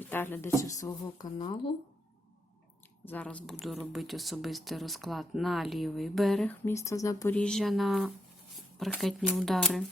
Вітаю глядачів свого каналу. Зараз буду робити особистий розклад на лівий берег міста Запоріжжя на ракетні удари.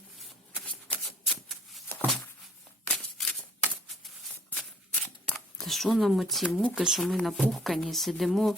Та що нам оці муки, що ми напухкані, сидимо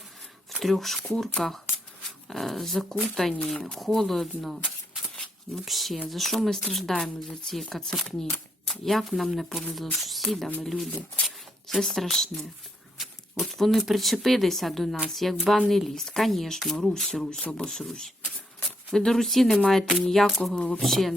в трьох шкурках, е, закутані, холодно. Взагалі, за що ми страждаємо за ці кацапні? Як нам не повезло з сусідами, люди? Це страшне. От вони причепилися до нас, як банний ліс. Звісно, Русь, Русь, обосрусь. Ви до Русі не маєте ніякого вообще,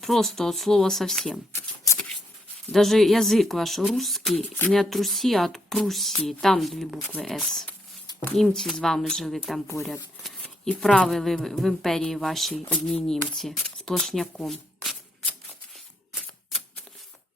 просто от слова совсем. Даже язик ваш русский не от Русі, а от Прусії. Там дві букви С. Німці з вами жили там поряд. І правили в імперії вашій одні німці сплошняком.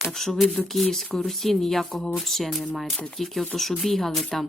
Так що ви до Київської Русі ніякого взагалі не маєте. Тільки ото, що бігали там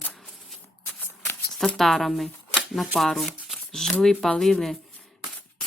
з татарами на пару. Жгли, палили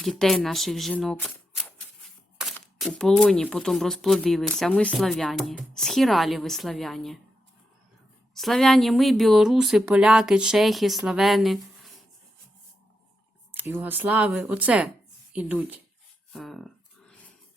дітей наших жінок у полоні, потім розплодилися. Ми славяні. Схіралі ви славяні. Славяні ми, білоруси, поляки, чехи, славени, югослави. Оце ідуть е,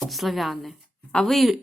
славяни. А ви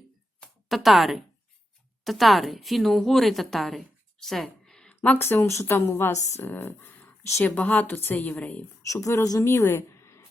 татари. Татари, фіно-угори татари. Все. Максимум, що там у вас е, ще багато, це євреїв. Щоб ви розуміли,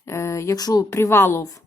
е, якщо Привалов,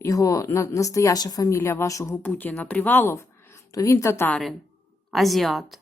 його настояща фамілія вашого Путіна Привалов, то він татарин, азіат.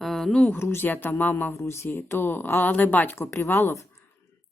Е, ну, Грузія, там мама Грузії, то, але батько Привалов.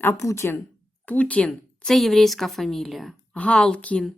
А Путін, Путін це єврейська фамілія. Галкін,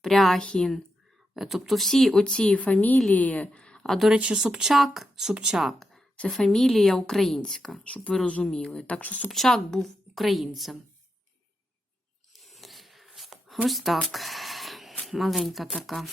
Пряхін. Тобто всі оці фамілії, а до речі, Собчак, Собчак це фамілія українська, щоб ви розуміли. Так що Собчак був українцем. Ось так. Маленька така.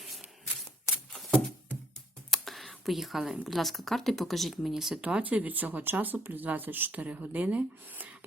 Поїхали. Будь ласка, карти, покажіть мені ситуацію від цього часу, плюс 24 години.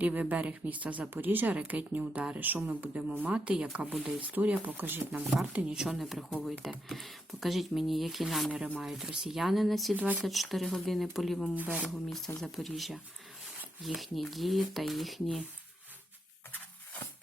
Лівий берег міста Запоріжжя, ракетні удари. Що ми будемо мати? Яка буде історія? Покажіть нам карти, нічого не приховуйте. Покажіть мені, які наміри мають росіяни на ці 24 години по лівому берегу міста Запоріжжя. Їхні дії та їхні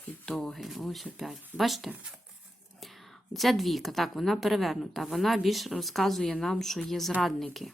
ітоги. Ось опять. Бачите? Ця двійка, так, вона перевернута. Вона більш розказує нам, що є зрадники.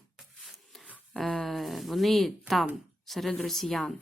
Е, вони там, серед росіян.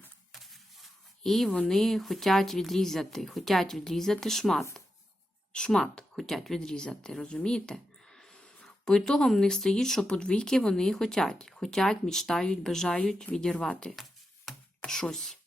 І вони хочуть відрізати, хочуть відрізати шмат. Шмат хочуть відрізати, розумієте? По ітогам в них стоїть, що по двійки вони хочуть. Хочуть, мечтають, бажають відірвати щось.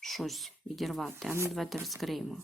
Щось відірвати. А ну давайте розкриємо.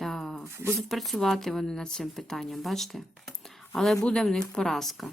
Так, будуть працювати вони над цим питанням, бачите? Але буде в них поразка.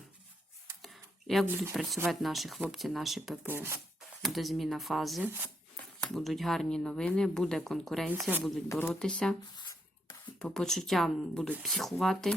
Як будуть працювати наші хлопці, наші ППО? Буде зміна фази, будуть гарні новини, буде конкуренція, будуть боротися. По почуттям будуть психувати.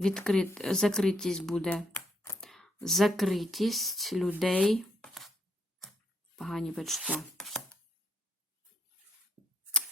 Відкрит... Закритість буде. Закритість людей. Погані почуття.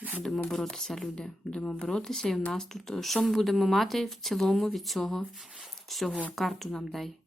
Будемо боротися, люди. Будемо боротися, і в нас тут. Що ми будемо мати в цілому від цього всього? Карту нам дай.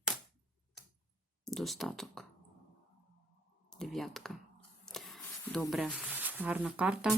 Достаток. Дев'ятка. Добре. Гарна карта.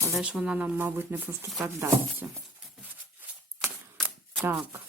Але ж вона нам, мабуть, не просто так дасться. Так.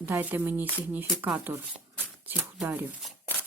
Дайте мені сигніфікатор цих ударів,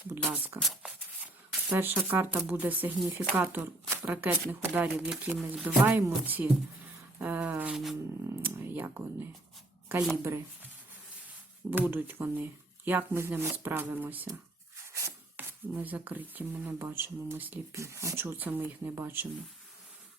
будь ласка. Перша карта буде сигніфікатор ракетних ударів, які ми збиваємо, ці, е, як вони, калібри. Будуть вони. Як ми з ними справимося? Ми закриті, ми не бачимо, ми сліпі. А чого це ми їх не бачимо?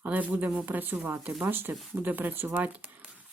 Але будемо працювати. Бачите, буде працювати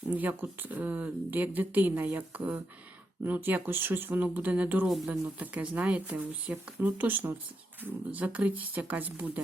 як от, е, як дитина, як. е, Ну, от якось щось воно буде недороблено таке, знаєте, ось як, ну точно от, закритість якась буде.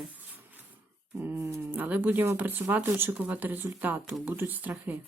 Але будемо працювати, очікувати результату. Будуть страхи.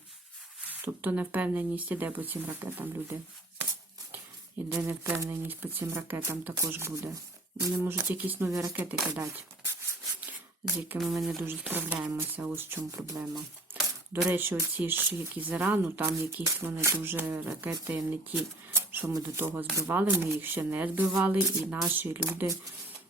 Тобто невпевненість іде по цим ракетам, люди. Іде невпевненість по цим ракетам також буде. Вони можуть якісь нові ракети кидати, з якими ми не дуже справляємося. Ось в чому проблема. До речі, оці ж які з Ірану, там якісь вони дуже ракети не ті, що ми до того збивали. Ми їх ще не збивали, і наші люди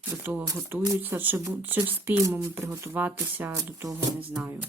до того готуються. Чи, чи вспіємо ми приготуватися до того, не знаю.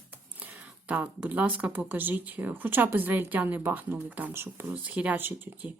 Так, будь ласка, покажіть. е, Хоча б ізраїльтяни бахнули там, щоб схірячить оті.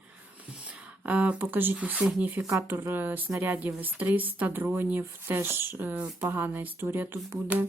Е, Покажіть сигніфікатор е, снарядів С-300, дронів. Теж погана історія тут буде.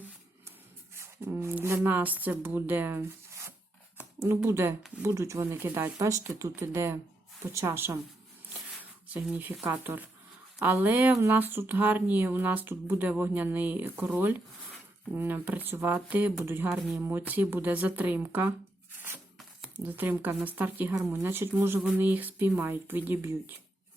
Для нас це буде. Ну, буде, будуть вони кидати. Бачите, тут іде по чашам сигніфікатор. Але в нас тут гарні, у нас тут буде вогняний король працювати, будуть гарні емоції, буде затримка. Затримка на старті гармонії. Значить, може, вони їх спіймають, відіб'ють.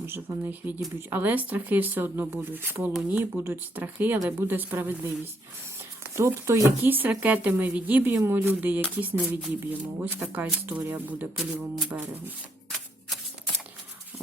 Може, вони їх відіб'ють. Але страхи все одно будуть. По луні будуть страхи, але буде справедливість. Тобто, якісь ракети ми відіб'ємо, люди, якісь не відіб'ємо. Ось така історія буде по лівому берегу.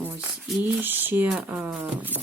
Ось. І ще е,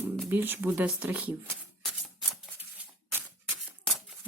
більш буде страхів.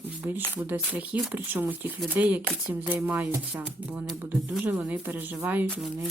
Більш буде страхів, причому тих людей, які цим займаються. Бо вони будуть дуже, вони переживають, вони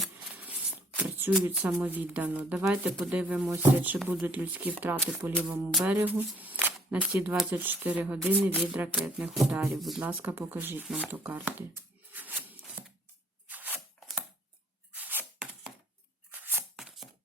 працюють самовіддано. Давайте подивимося, чи будуть людські втрати по лівому берегу на ці 24 години від ракетних ударів. Будь ласка, покажіть нам то карти.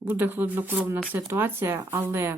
Буде хладнокровна ситуація, але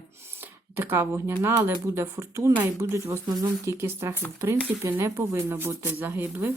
така вогняна, але буде фортуна і будуть в основному тільки страхи. В принципі, не повинно бути загиблих.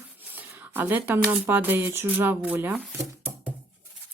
Але там нам падає чужа воля.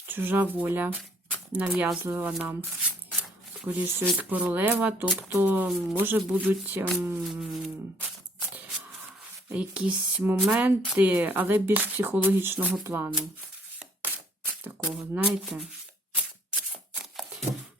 Чужа воля нав'язлива нам. Скоріше королева, тобто, може будуть ем, якісь моменти, але більш психологічного плану. Такого, знаєте.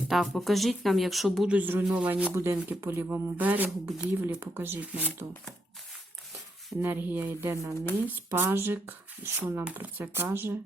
Так, покажіть нам, якщо будуть зруйновані будинки по лівому берегу, будівлі, покажіть нам то. Енергія йде на низ, пажик. Що нам про це каже?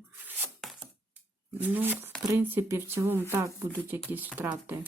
Ну, в принципі, в цілому так будуть якісь втрати.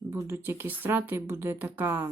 Будуть якісь втрати, і буде така.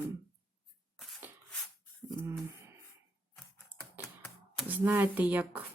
Знаєте, як.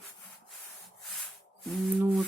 Ну,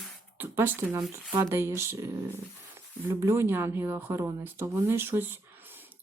бачите, нам тут падає е, влюблені ангел-охоронець, то вони щось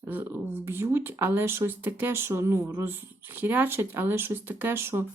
е, вб'ють, але щось таке, що ну, розхірячать, але щось таке, що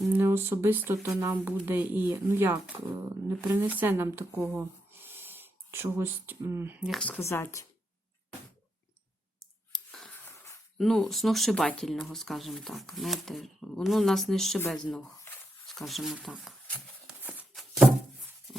не особисто то нам буде і, ну як, е, не принесе нам такого чогось, як сказати, ну, сногсшибательного, скажімо так. Знаєте, воно нас не щебе з ног, скажімо так.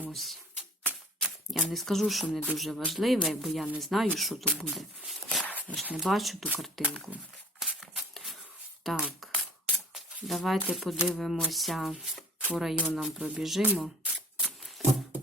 Ось. Я не скажу, що не дуже важливе, бо я не знаю, що то буде. Я ж не бачу ту картинку. Так, давайте подивимося по районам пробіжимо.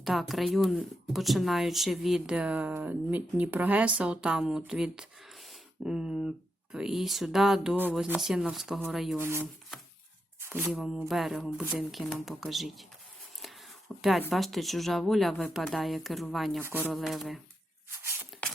Так, район, починаючи від е, Дніпрогеса, отам, от від і сюди до Вознесеновського району. По лівому берегу будинки нам покажіть. Опять, бачите, чужа воля випадає керування королеви.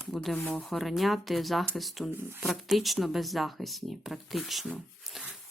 Будемо охороняти захисту практично беззахисні. Практично.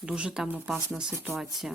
Дуже там опасна ситуація.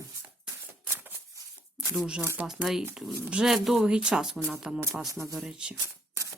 Дуже опасна. І вже довгий час вона там опасна, до речі.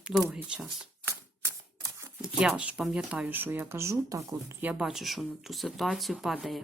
Довгий час. Я ж пам'ятаю, що я кажу. Так, от я бачу, що на ту ситуацію падає.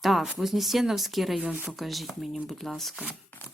Так, Вознесеновський район, покажіть мені, будь ласка.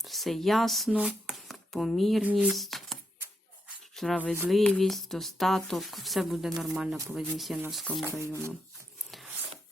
Все ясно, помірність, справедливість, достаток. Все буде нормально по Вознесеновському району.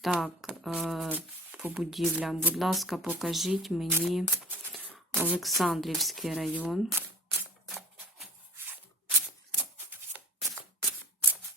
Так, е, по будівлям, будь ласка, покажіть мені Олександрівський район.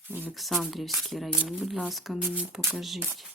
Олександрівський район, будь ласка, мені покажіть.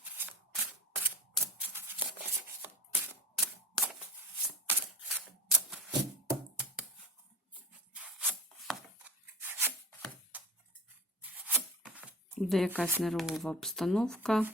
буде якась нервова обстановка.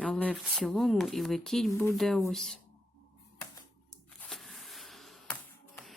Але в цілому і летіть буде ось.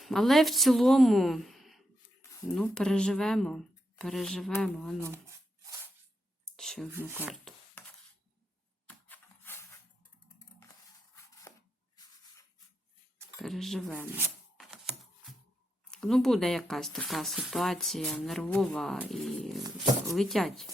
Але в цілому, ну, переживемо, переживемо, ану, ще одну карту. Переживемо. Ну, буде якась така ситуація нервова і летять.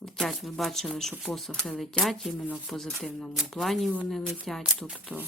Летять, ви бачили, що посохи летять, іменно в позитивному плані вони летять. Тобто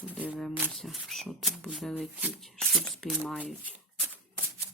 подивимося, що тут буде летіти, що спіймають.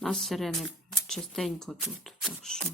У нас сирени частенько тут, так що.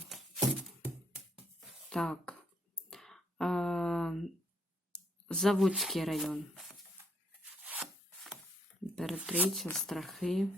Так. Е, Заводський район. Імператриця, страхи,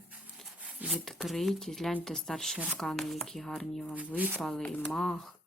відкриті. Гляньте старші аркани, які гарні вам випали, і мах.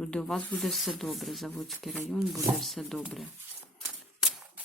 Люди, у вас буде все добре. Заводський район буде все добре.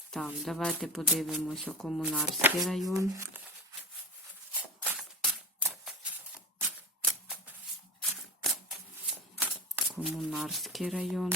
Так, давайте подивимося комунарський район. Комунарський район.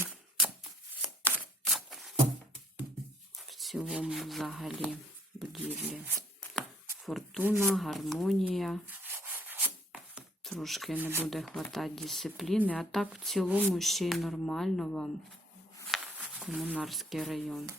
В цілому взагалі будівлі. Фортуна, гармонія. Трошки не буде хватати дисципліни, а так в цілому ще й нормально вам. Комунарський район.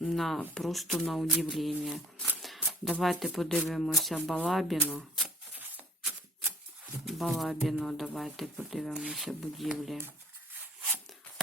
На, просто на удивлення. Давайте подивимося Балабіно. Балабіно, давайте подивимося будівлі.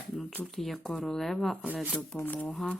Ну, тут є королева, але допомога.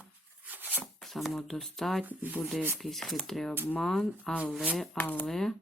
Самодостатньо. Буде якийсь хитрий обман, але, але.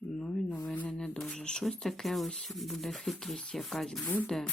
Ну і новини не дуже. Щось таке ось буде хитрість якась буде.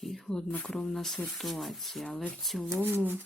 І хладнокровна ситуація. Але в цілому,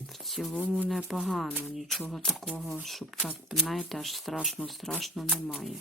в цілому непогано. Нічого такого, щоб так, знаєте, аж страшно-страшно немає.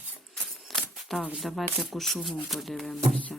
Так, давайте кушугум подивимося.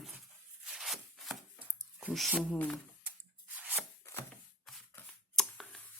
Кушугум.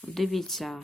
Дивіться,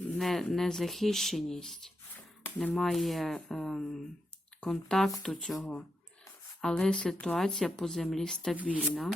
не, незахищеність, немає ем, контакту цього, але ситуація по землі стабільна.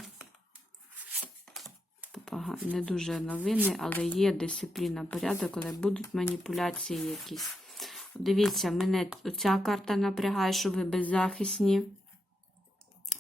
Не дуже новини, але є дисципліна, порядок, але будуть маніпуляції якісь. Дивіться, мене ця карта напрягає, що ви беззахисні,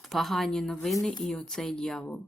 погані новини і оцей дьявол.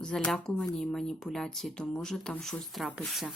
Залякування і маніпуляції, то може там щось трапиться.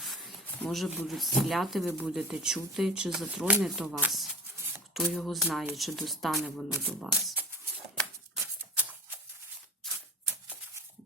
Може будуть стріляти, ви будете чути, чи затроне то вас. Хто його знає, чи достане воно до вас.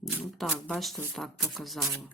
Ну так, бачите, отак показало.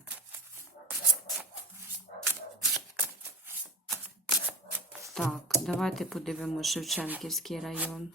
Так, давайте подивимося Шевченківський район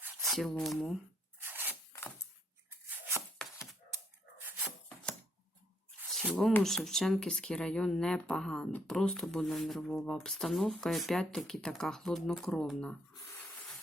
в цілому. Цілому Шевченківський район непогано. Просто буде нервова обстановка і опять-таки така хладнокровна.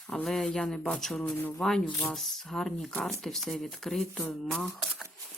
Але я не бачу руйнувань. У вас гарні карти, все відкрито, мах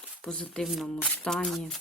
в позитивному стані.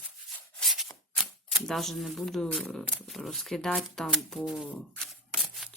Даже не буду е, розкидати там по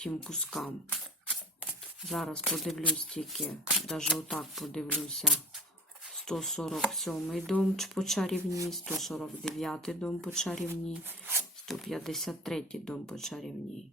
тим кускам. Зараз подивлюсь тільки, навіть отак подивлюся. 147 дом по чарівній, 149 дом по чарівній, 153 дом по чарівній.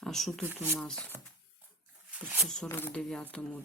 А що тут у нас по 149 дому?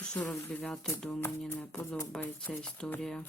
149 дом мені не подобається історія.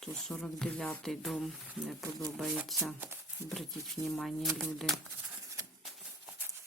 149 дом не подобається. Обратіть внимание, люди.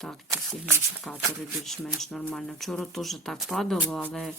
Так, ці сигніфікатори більш-менш нормально. Вчора теж так падало, але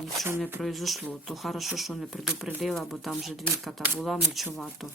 нічого не произошло. То хорошо, що не предупредила, бо там вже двійка та була мечувато.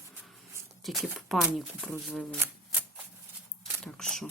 Тільки б паніку прозвели. Так що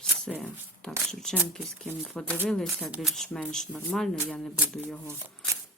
все. Так, Шевченківським подивилися більш-менш нормально. Я не буду його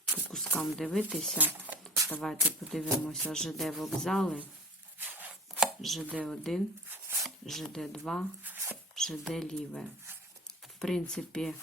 по кускам дивитися. Давайте подивимося ЖД вокзали. ЖД1, ЖД2, ЖД ліве. В принципі,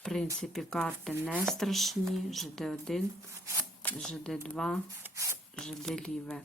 в принципі, карти не страшні. ЖД1, ЖД2, ЖД ліве.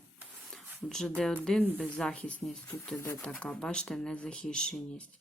От ЖД1 беззахисність, тут іде така, бачите, незахищеність.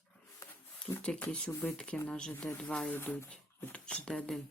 Тут якісь убитки на ЖД2 йдуть. От ЖД1.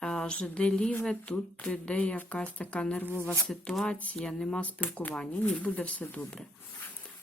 А ЖД ліве, тут іде якась така нервова ситуація, нема спілкування. Ні, буде все добре.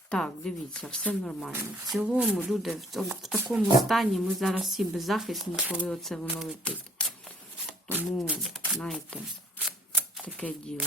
Так, дивіться, все нормально. В цілому, люди, в такому стані ми зараз всі беззахисні, коли оце воно летить. Тому, знаєте, таке діло.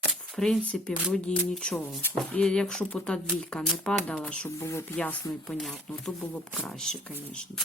В принципі, вроді і нічого. І якщо б ота двійка не падала, щоб було б ясно і понятно, то було б краще, звісно.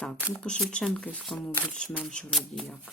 Так, ну по Шевченківському більш-менш вроді як.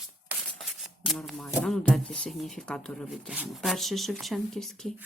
Нормально. Ну, дайте сигніфікатори витягнемо. Перший Шевченківський,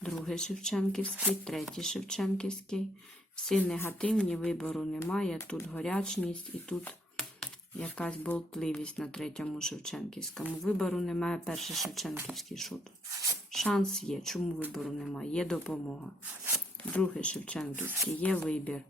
другий Шевченківський, третій Шевченківський. Всі негативні, вибору немає. Тут горячність і тут якась болтливість на третьому Шевченківському. Вибору немає. Перший Шевченківський. Що тут? Шанс є. Чому вибору немає? Є допомога. Другий Шевченківський, є вибір.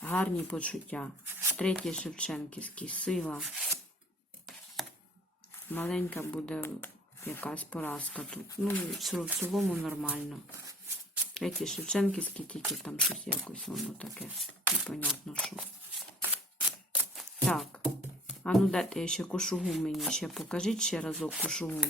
Гарні почуття. Третій Шевченківський, сила. Маленька буде якась поразка тут. Ну, в цілому нормально. Третій Шевченківський, тільки там щось якось воно таке. Непонятно що. Так. А ну дайте ще кошугу мені ще покажіть ще разок кошугу.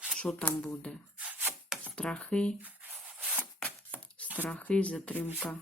Що там буде? Страхи. Страхи, затримка.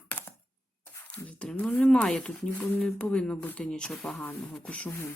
Ну, немає тут, не повинно бути нічого поганого. Кошугу.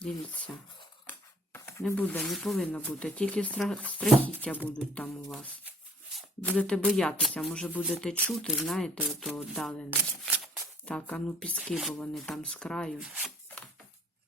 Дивіться. Не буде, не повинно бути. Тільки страхіття будуть там у вас. Будете боятися, може будете чути, знаєте, ото віддалене. Так, а ну піски, бо вони там з краю.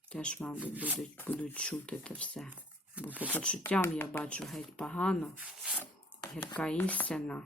Теж, мабуть, будуть, будуть чути те все. Бо по почуттям я бачу геть погано. Гірка істина.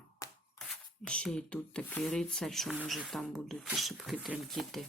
І ще і тут такий рицар, що може там будуть і шибки тремтіти.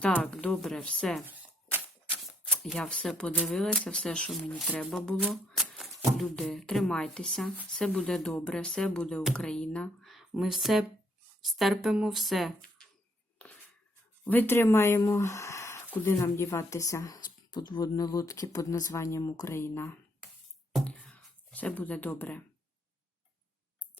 Так, добре, все. Я все подивилася, все, що мені треба було. Люди, тримайтеся, все буде добре, все буде Україна. Ми все стерпимо, все витримаємо. Куди нам діватися з подводної лодки під названням Україна? Все буде добре.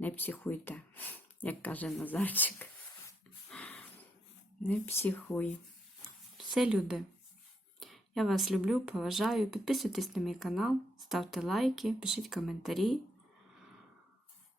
Не психуйте, як каже Назарчик. Не психуй. Все, люди. Я вас люблю, поважаю. Підписуйтесь на мій канал, ставте лайки, пишіть коментарі.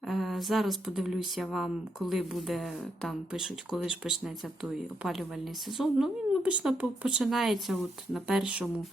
Е, Зараз подивлюся вам, коли буде, там пишуть, коли ж почнеться той опалювальний сезон. Ну, він обично починається от на першому,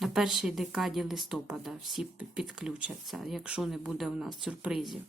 на першій декаді листопада. Всі підключаться, якщо не буде у нас сюрпризів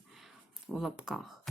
у лапках.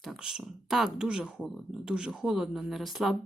Так що, так, дуже холодно, дуже холодно, не розслаб...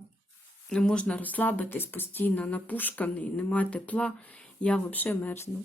не можна розслабитись постійно напушканий, нема тепла, я взагалі мерзну.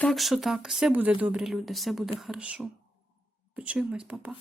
Так що так, все буде добре, люди, все буде хорошо. Почуємось, папа.